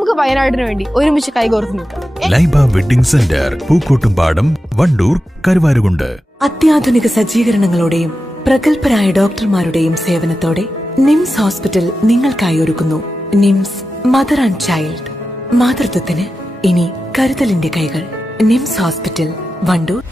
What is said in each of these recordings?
നമുക്ക് വയനാടിന് വേണ്ടി ഒരുമിച്ച് കൈകോർത്ത് നിൽക്കാം. Laiba wedding centre Pookkottumpadam Wandoor Karuvarakundu. അത്യാധുനിക സജ്ജീകരണങ്ങളുടെയും പ്രഗത്ഭരായ ഡോക്ടർമാരുടെയും സേവനത്തോടെ നിംസ് ഹോസ്പിറ്റൽ നിങ്ങൾക്കായി ഒരുക്കുന്നു. NIMS mother and child. മാതൃത്വത്തിന് ഇനി കരുതലിന്റെ കൈകൾ. NIMS hospital Wandoor.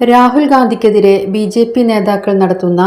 രാഹുൽ ഗാന്ധിക്കെതിരെ ബി ജെ പി നേതാക്കൾ നടത്തുന്ന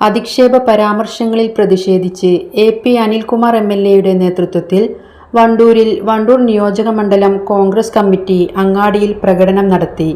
അധിക്ഷേപ പരാമർശങ്ങളിൽ പ്രതിഷേധിച്ച് A P Anilkumar M L എയുടെ നേതൃത്വത്തിൽ വണ്ടൂരിൽ വണ്ടൂർ നിയോജക മണ്ഡലം കോൺഗ്രസ് കമ്മിറ്റി അങ്ങാടിയിൽ പ്രകടനം നടത്തി.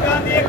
ഗാന്ധിയെ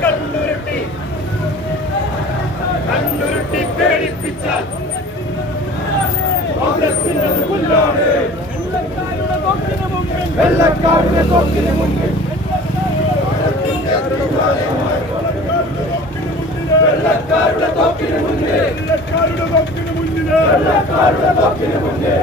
വെള്ളക്കാരുടെ തോക്കിന് മുന്നിൽ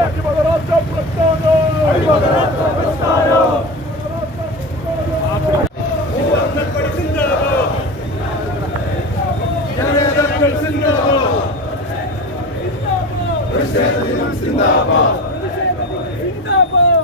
അടിമതരാത്ത പ്രസ്ഥാനം അടിമതരാത്ത പ്രസ്ഥാനം പൂർണപ്പടി സിന്ദാബാദ് ജനനേതാക്കൾ സിന്ദാബാദ് പ്രതിഷേധ ദിനം സിന്ദാബാദ്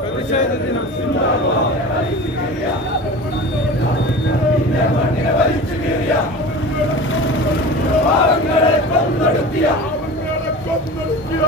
പ്രതിഷേധ ദിനം സിന്ദാബാദ് മണ്ണിനെ വലിച്ചു കീറിയ പാവങ്ങളെ കൊന്നൊടുക്കിയ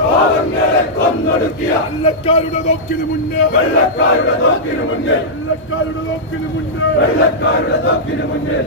പാവങ്ങളെ കൊന്നൊടുക്കിയ വെള്ളക്കാരുടെ നോക്കിന് മുന്നേ. വെള്ളക്കാരുടെ നോക്കിന് മുന്നേ വെള്ളക്കാരുടെ നോക്കിന് മുന്നേ. വെള്ളക്കാരുടെ നോക്കിന് മുന്നേ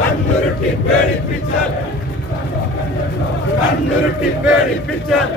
കണ്ണുരുട്ടി പേടിപ്പിച്ച കണ്ണുരുട്ടി പേടിപ്പിച്ചാൽ.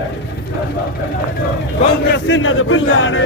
കോൺഗ്രസിനത് പുല്ലാണ്.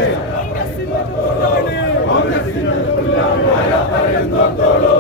കോൺഗ്രസിനത് പുല്ലാണ്. ആരാ പറയുന്നോത്തോളൂ.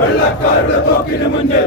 വെള്ളക്കാരുടെ തോക്കിന് മുന്നിൽ.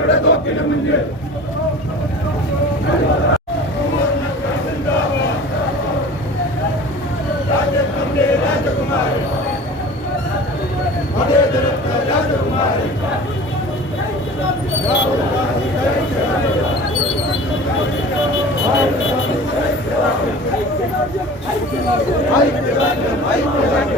വെള്ളക്കാരുടെ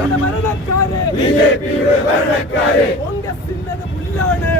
ബി ജെ പിയുടെ ഭരണക്കാരെ കോൺഗ്രസിന്നത് പുല്ലാണ്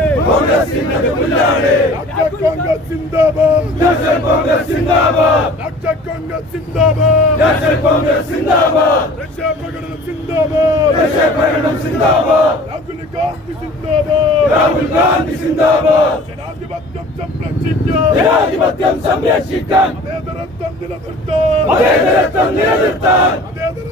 കോൺഗ്രസ് സിന്ദാബാദ്. നാഷണൽ കോൺഗ്രസ് സിന്ദാബാദ്. നാഷണൽ കോൺഗ്രസ് സിന്ദാബാദ്. നാഷണൽ കോൺഗ്രസ് സിന്ദാബാദ്. രക്ഷാപ്രകടനം സിന്ദാബാദ്. രക്ഷാപ്രകടനം സിന്ദാബാദ്. രാഹുൽ ഗാന്ധി സിന്ദാബാദ്. രാഹുൽ ഗാന്ധി സിന്ദാബാദ്. ജനാധിപത്യം സംരക്ഷിക്കാൻ. ജനാധിപത്യം സംരക്ഷിക്കാൻ. മതേതരത്വം നിലനിർത്താൻ. മതേതരത്വം നിലനിർത്താൻ.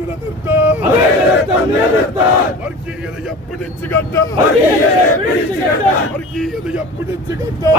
നിലനിർത്താൻ. വർഗീയതയെ പിടിച്ചു കെട്ടാൻ. വർഗീയതയെ പിടിച്ചു കെട്ടാൻ.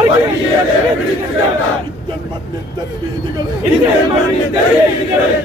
ഇന്ത്യൻ മണ്ണിൽ തെരുവീതികളെ ഇന്ത്യൻ മണ്ണിൽ തെരുവീതികളെ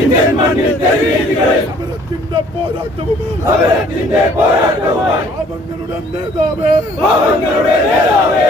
ഇന്ത്യൻ മണ്ണിൽ തെരുവീതികളെ സമരത്തിന്റെ പോരാട്ടവുമായി. സമരത്തിന്റെ പോരാട്ടവുമായി. പാവങ്ങളുടെ നേതാവേ. പാവങ്ങളുടെ നേതാവേ.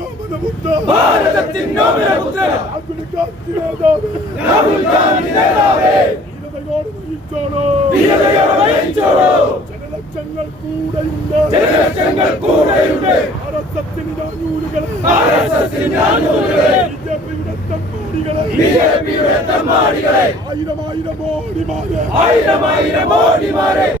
ജനലക്ഷങ്ങൾ കൂടെയുണ്ട്. ജനലക്ഷങ്ങൾ കൂടെയുണ്ട്. ഭാരതത്തിന് നാനൂറുകളെ. ഭാരതത്തിന് നാനൂറുകളെ. ബിജെപിയുടെ തമ്മാടികളെ. ബിജെപിയുടെ തമ്മാടികളെ. ആയിരം ആയിരം മോടിമാരെ ആയിരം ആയിരം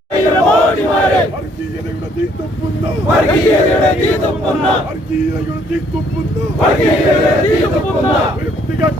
മോടിമാരെ വർഗീയതയുടെ തീത്തുപ്പുന്ന വർഗീയതയുടെ തീത്തുപ്പുന്ന വർഗീയതയുടെ തീത്തുപ്പുന്ന വർഗീയതയുടെ തീത്തുപ്പുന്ന വ്യക്തിഗത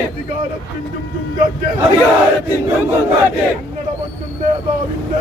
അധികാരത്തിനും ചുങ്കാറ്റ് അധികാരത്തിനും ചുങ്കാറ്റ്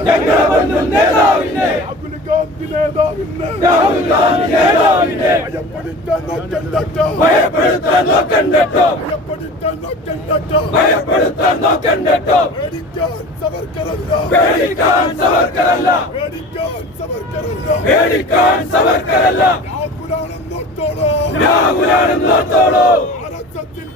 ഞങ്ങളുടെ വന്നും നേതാവിന്റെ ഞങ്ങളുടെ ഗാന്ധി നേതാവിന്റെ രാഹുൽ ഗാന്ധി നേതാവിന്റെ ഭയപ്പെടുത്താൻ നോക്കണ്ടോ ഭയപ്പെടുത്താൻ നോക്കണ്ടോ ഭയപ്പെടുത്താൻ നോക്കണ്ടോ ഭയപ്പെടുത്താൻ നോക്കണ്ടോ പേടിക്കാൻ സവർക്കറല്ല പേടിക്കാൻ സവർക്കറല്ല പേടിക്കാൻ സവർക്കറല്ല പേടിക്കാൻ സവർക്കറല്ല രാഹുലാണെന്നോർത്തോളൂ രാഹുലാണെന്നോർത്തോളൂ ആർഎസ്എസിൻ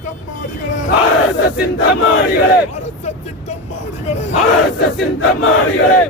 തമ്മാടികളെ ആർഎസ്എസിൻ തമ്മാടികളെ ആർഎസ്എസിൻ തമ്മാടികളെ ആർഎസ്എസിൻ തമ്മാടികളെ നരഭോജികളെ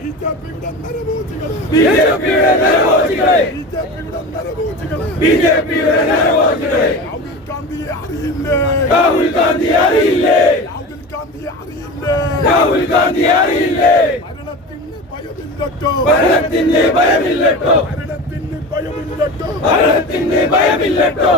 ബിജെപിയുടെ നരഭോജികളെ ബിജെപിയുടെ നരഭോജികളെ ബിജെപിയുടെ നരഭോജികളെ രാഹുൽ ഗാന്ധിയെ അറിയില്ലേ രാഹുൽ ഗാന്ധിയെ അറിയില്ലേ രാഹുൽ ഗാന്ധിയെ അറിയില്ലേ രാഹുൽ ഗാന്ധിയെ അറിയില്ലേ ഭരണത്തിന് ഭയമില്ലട്ടോ ഭരണത്തിന് ഭയമില്ലട്ടോ ഭരണത്തിന് ഭയമില്ലട്ടോ ഭരണത്തിന് ഭയമില്ലട്ടോ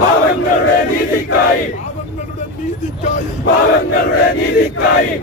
പാവങ്ങളുടെ നീതി നീതിക്കായി പാവങ്ങളുടെ നീതിക്കായി പാവങ്ങളുടെ നീതിക്കായി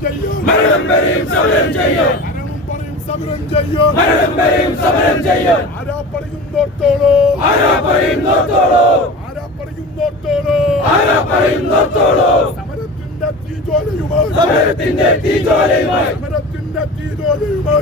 ചെയ്യും മരണം വരെയും സമരം ചെയ്യും. മരണം പറയും സമരം ചെയ്യും. മരണം വരെയും സമരം ചെയ്യും. ആരാ പറയുന്നോർത്തോളോ. ആരാ പറയുന്നോർത്തോളോ. ആരാ പറയുന്നോർത്തോളോ. ആരാ പറയുന്നോർത്തോളോ. സമരത്തിന്റെ തീജ്വാലയുമായി. സമരത്തിന്റെ തീജ്വാലയുമായി. സമരത്തിന്റെ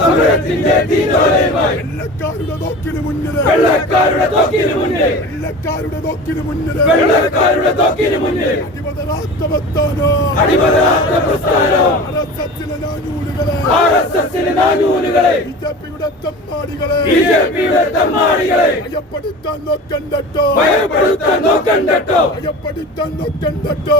സമരത്തിന്റെ തീജ്വാലയുമായി വെള്ളക്കാരുടെ തോക്കിന് മുന്നിൽ വെള്ളക്കാരുടെ തോക്കിന് മുന്നിൽ വെള്ളക്കാരുടെ തോക്കിന് മുന്നിൽ വെള്ളക്കാരുടെ തോക്കിന് മുന്നിൽ അടിമതരാത്ത പ്രസ്ഥാനോ. അടിമതരാത്ത പ്രസ്ഥാനോ. ആർ എസ് എസിലെ നാനൂലുകളെ. ആർ എസ് എസിലെ നാനൂലുകളെ. ബി ജെ പിയുടെ തെമ്മാടികളെ. ബി ജെ പിയുടെ തെമ്മാടികളെ. ഭയപ്പെടുത്താൻ നോക്കണ്ടട്ടോ. ഭയപ്പെടുത്താൻ നോക്കണ്ടട്ടോ. ഭയപ്പെടുത്താൻ നോക്കണ്ടട്ടോ.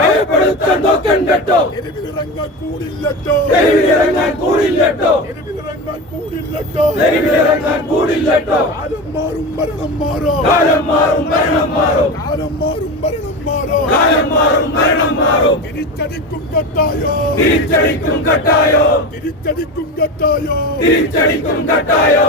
ഭയപ്പെടുത്താൻ നോക്കണ്ടട്ടോ. തെരുവിലിറങ്ങാൻ കൂടില്ലട്ടോ. തെരുവിലിറങ്ങാൻ കൂടില്ലട്ടോ. തെരുവിലിറങ്ങാൻ കൂടില്ലട്ടോ. തെരുവിലിറങ്ങാൻ കൂടില്ലട്ടോ. കാലം മാറും മരണം മാറോ. കാലം മാറും മരണം മാറോ. കാലം മാറും മരണം മാറോ. കാലം മാറും മരണം മാറും. തിരിച്ചടിക്കും കട്ടായോ? തിരിച്ചടിക്കും കട്ടായോ? തിരിച്ചടിക്കും കട്ടായോ? തിരിച്ചടിക്കും കട്ടായോ?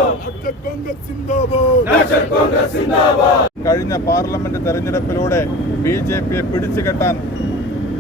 കോൺഗ്രസ് സിന്ദാബാദ്. കോൺഗ്രസ് സിന്ദാബാദ്. കഴിഞ്ഞ പാർലമെന്റ് തെരഞ്ഞെടുപ്പിലൂടെ ബി ജെ പിയെ പിടിച്ചു കെട്ടാൻ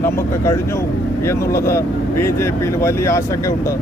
നമുക്ക് കഴിഞ്ഞു എന്നുള്ളത് ബി ജെ പിയിൽ വലിയ ആശങ്കയുണ്ട്.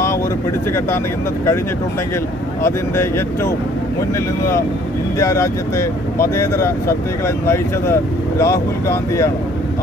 ആ ഒരു പിടിച്ചു കെട്ടാൻ ഇന്ന് കഴിഞ്ഞിട്ടുണ്ടെങ്കിൽ അതിന്റെ ഏറ്റവും മുന്നിൽ നിന്ന് ഇന്ത്യ രാജ്യത്തെ മതേതര ശക്തികളെ നയിച്ചത് രാഹുൽ ഗാന്ധിയാണ്.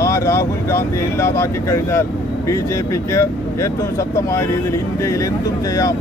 ആ രാഹുൽ ഗാന്ധിയെ ഇല്ലാതാക്കി കഴിഞ്ഞാൽ ബി ജെ പിക്ക് ഏറ്റവും ശക്തമായ രീതിയിൽ ഇന്ത്യയിൽ എന്തും ചെയ്യാം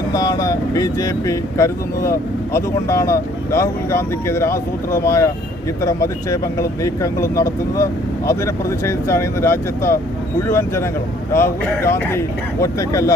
എന്നാണ് ബി ജെ പി കരുതുന്നത്. അതുകൊണ്ടാണ് രാഹുൽ ഗാന്ധിക്കെതിരെ ആസൂത്രിതമായ ഇത്തരം അധിക്ഷേപങ്ങളും നീക്കങ്ങളും നടത്തുന്നത്. അതിനെ പ്രതിഷേധിച്ചാണ് ഇന്ന് രാജ്യത്ത് മുഴുവൻ ജനങ്ങളും രാഹുൽ ഗാന്ധി ഒറ്റയ്ക്കല്ല.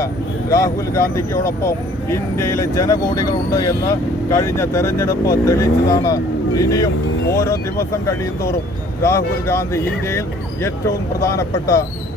രാഹുൽ ഗാന്ധിക്കോടൊപ്പം ഇന്ത്യയിലെ ജനകോടികളുണ്ട് എന്ന് കഴിഞ്ഞ തെരഞ്ഞെടുപ്പ് തെളിയിച്ചതാണ്. ഇനിയും ഓരോ ദിവസം കഴിയുന്തോറും രാഹുൽ ഗാന്ധി ഇന്ത്യയിൽ ഏറ്റവും പ്രധാനപ്പെട്ട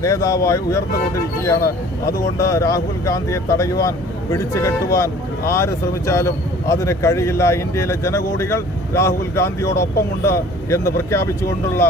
നേതാവായി ഉയർന്നുകൊണ്ടിരിക്കുകയാണ്. അതുകൊണ്ട് രാഹുൽ ഗാന്ധിയെ തടയുവാൻ പിടിച്ചു കെട്ടുവാൻ ആര് ശ്രമിച്ചാലും അതിന് കഴിയില്ല. ഇന്ത്യയിലെ ജനകോടികൾ രാഹുൽ ഗാന്ധിയോടൊപ്പമുണ്ട് എന്ന് പ്രഖ്യാപിച്ചുകൊണ്ടുള്ള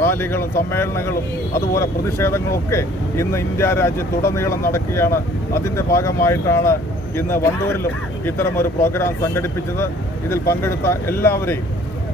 റാലികളും സമ്മേളനങ്ങളും അതുപോലെ പ്രതിഷേധങ്ങളൊക്കെ ഇന്ന് ഇന്ത്യ രാജ്യത്തുടനീളം നടക്കുകയാണ്. അതിന്റെ ഭാഗമായിട്ടാണ് ഇന്ന് വണ്ടൂരിലും ഇത്തരമൊരു പ്രോഗ്രാം സംഘടിപ്പിച്ചത്. ഇതിൽ പങ്കെടുത്ത എല്ലാവരെയും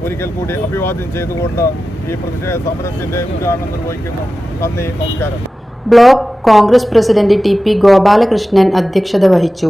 ഒരിക്കൽ കൂടി അഭിവാദ്യം ചെയ്തുകൊണ്ട് ഈ പ്രതിഷേധ സമരത്തിന്റെ ഉദ്ഘാടനം നിർവഹിക്കുന്നു. നന്ദി നമസ്കാരം. Block Congress president T P Gopalakrishnan അധ്യക്ഷത വഹിച്ചു.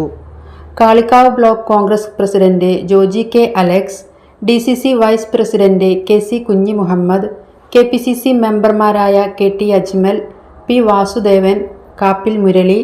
Kalikavu block Congress president Joji K Alex D C C vice president K C Kunhi Muhammad K P C C മെമ്പർമാരായ K T Ajmal P Vasudevan Kappil Murali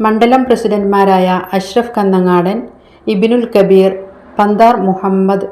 മണ്ഡലം പ്രസിഡന്റ്മാരായ Ashraf Kannangadan Ibinul Kabeer Panthar Muhammad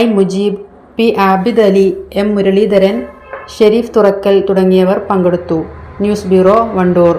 I Mujeeb P Abid Ali M Muraleedharan Shareef Thurakkal തുടങ്ങിയവർ പങ്കെടുത്തു. News bureau Wandoor.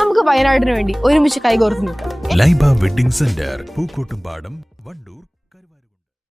നമുക്ക് വയനാടിന് വേണ്ടി ഒരുമിച്ച് കൈകോർത്ത് നിൽക്കാം. Laiba wedding centre Pookkottumpadam Wandoor